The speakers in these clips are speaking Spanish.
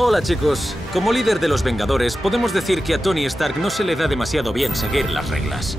Hola chicos, como líder de los Vengadores podemos decir que a Tony Stark no se le da demasiado bien seguir las reglas.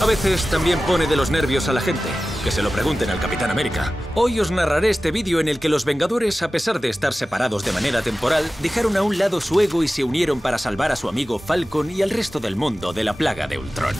A veces también pone de los nervios a la gente, que se lo pregunten al Capitán América. Hoy os narraré este vídeo en el que los Vengadores, a pesar de estar separados de manera temporal, dejaron a un lado su ego y se unieron para salvar a su amigo Falcon y al resto del mundo de la plaga de Ultron.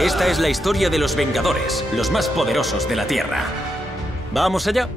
Esta es la historia de los Vengadores, los más poderosos de la Tierra. Vamos allá.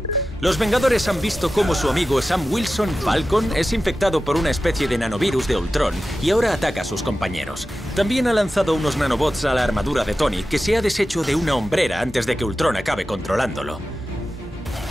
Los Vengadores han visto cómo su amigo Sam Wilson, Falcon, es infectado por una especie de nanovirus de Ultron y ahora ataca a sus compañeros. También ha lanzado unos nanobots a la armadura de Tony, que se ha deshecho de una hombrera antes de que Ultron acabe controlándolo.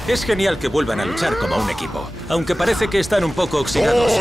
Es genial que vuelvan a luchar como un equipo, aunque parece que están un poco oxidados.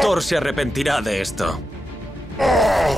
Thor se arrepentirá de esto.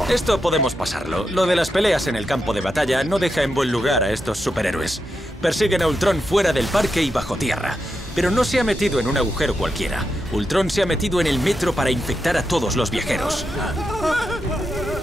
Esto podemos pasarlo. Lo de las peleas en el campo de batalla no deja en buen lugar a estos superhéroes. Persiguen a Ultron fuera del parque y bajo tierra. Pero no se ha metido en un agujero cualquiera. Ultron se ha metido en el metro para infectar a todos los viajeros.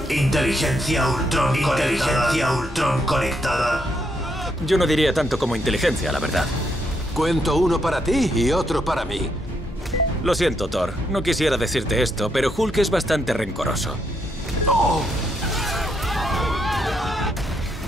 Inteligencia Ultron, inteligencia Ultron conectada. Yo no diría tanto como inteligencia, la verdad. Cuento uno para ti y otro para mí. Lo siento, Thor. No quisiera decirte esto, pero Hulk es bastante rencoroso.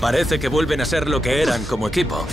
Parece que vuelven a ser lo que eran como equipo.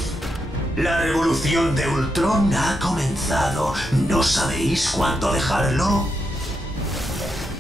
La revolución de Ultron ha comenzado. ¿No sabéis cuándo dejarlo?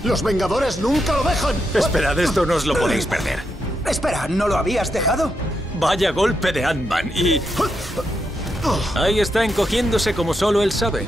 ¡Los Vengadores nunca lo dejan! Esperad, esto no os lo podéis perder. Espera, ¿no lo habías dejado? Vaya golpe de Ant-Man y... Ahí está encogiéndose como solo él sabe.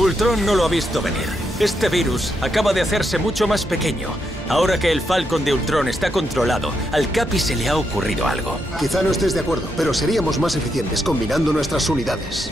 Ultron no lo ha visto venir. Este virus acaba de hacerse mucho más pequeño. Ahora que el Falcon de Ultron está controlado, al Capi se le ha ocurrido algo. Quizá no estés de acuerdo, pero seríamos más eficientes combinando nuestras unidades.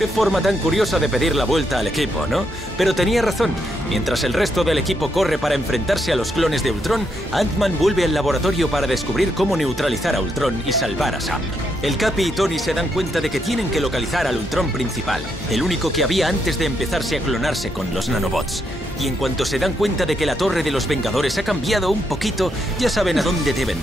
Qué forma tan curiosa de pedir la vuelta al equipo, ¿no? Pero tenía razón. Mientras el resto del equipo corre para enfrentarse a los clones de Ultron, Ant-Man vuelve al laboratorio para descubrir cómo neutralizar a Ultron y salvar a Sam. El Capi y Tony se dan cuenta de que tienen que localizar al Ultron principal, el único que había antes de empezarse a clonarse con los nanobots. Y en cuanto se dan cuenta de que la Torre de los Vengadores ha cambiado un poquito, ya saben a dónde deben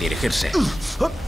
dirigirse.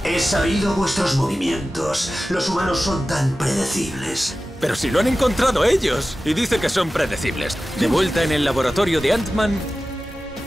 He sabido vuestros movimientos. Los humanos son tan predecibles. Pero si lo han encontrado ellos. Y dice que son predecibles. De vuelta en el laboratorio de Ant-Man,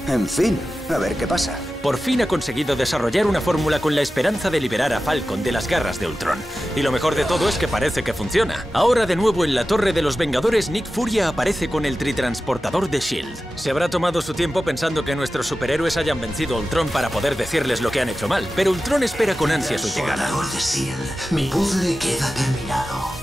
En fin, a ver qué pasa. por fin ha conseguido desarrollar una fórmula con la esperanza de liberar a Falcon de las garras de Ultron. Y lo mejor de todo es que parece que funciona. Ahora de nuevo en la Torre de los Vengadores, Nick Furia aparece con el tritransportador de S.H.I.E.L.D. Se habrá tomado su tiempo pensando que nuestros superhéroes hayan vencido a Ultron para poder decirles lo que han hecho mal. Pero Ultron espera con ansia su llegada. De S.H.I.E.L.D., mi puzzle queda terminado.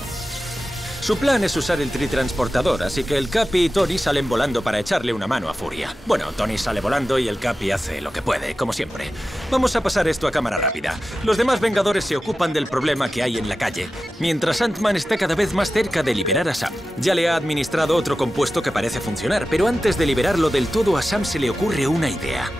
Su plan es usar el tritransportador, así que el Capi y Tony salen volando para echarle una mano a Furia. Bueno, Tony sale volando y el Capi hace lo que puede, como siempre. Vamos a pasar esto a cámara rápida. Los demás Vengadores se ocupan del problema que hay en la calle, mientras Ant-Man está cada vez más cerca de liberar a Sam. Ya le ha administrado otro compuesto que parece funcionar, pero antes de liberarlo del todo a Sam se le ocurre una idea.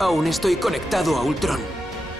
Aún estoy conectado a Ultron,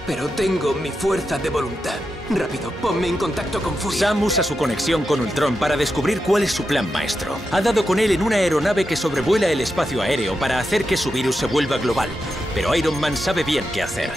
pero tengo mi fuerza de voluntad. Rápido, ponme en contacto con Furia. Sam usa su conexión con Ultron para descubrir cuál es su plan maestro. Ha dado con él en una aeronave que sobrevuela el espacio aéreo para hacer que su virus se vuelva global. Pero Iron Man sabe bien qué hacer.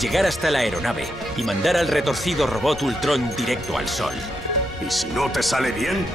Llegar hasta la aeronave y mandar al retorcido robot Ultron directo al Sol. Y si no te sale bien,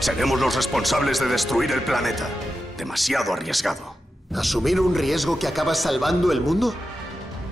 seremos los responsables de destruir el planeta. Demasiado arriesgado. ¿Asumir un riesgo que acaba salvando el mundo?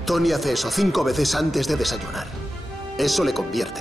Tony hace eso cinco veces antes de desayunar. Eso le convierte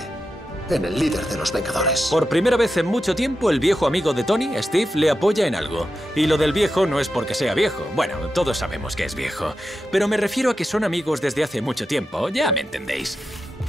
en el líder de los Vengadores. Por primera vez en mucho tiempo, el viejo amigo de Tony, Steve, le apoya en algo. Y lo del viejo no es porque sea viejo. Bueno, todos sabemos que es viejo. Pero me refiero a que son amigos desde hace mucho tiempo, ya me entendéis.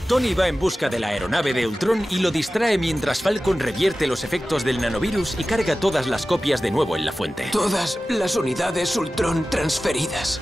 Tony va en busca de la aeronave de Ultron y lo distrae mientras Falcon revierte los efectos del nanovirus y carga todas las copias de nuevo en la fuente. Todas las unidades Ultron transferidas.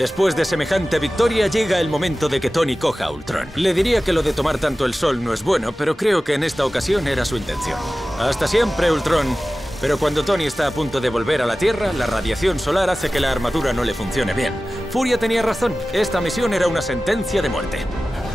Después de semejante victoria, llega el momento de que Tony coja a Ultron. Le diría que lo de tomar tanto el sol no es bueno, pero creo que en esta ocasión era su intención. Hasta siempre, Ultron. Pero cuando Tony está a punto de volver a la Tierra, la radiación solar hace que la armadura no le funcione bien. Furia tenía razón, esta misión era una sentencia de muerte.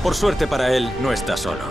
Por suerte para él, no está solo.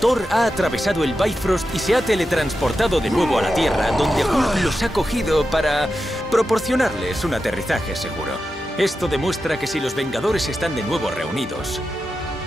Thor ha atravesado el Bifrost y se ha teletransportado de nuevo a la Tierra, donde Hulk los ha cogido para proporcionarles un aterrizaje seguro. Esto demuestra que si los Vengadores están de nuevo reunidos,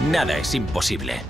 nada es imposible.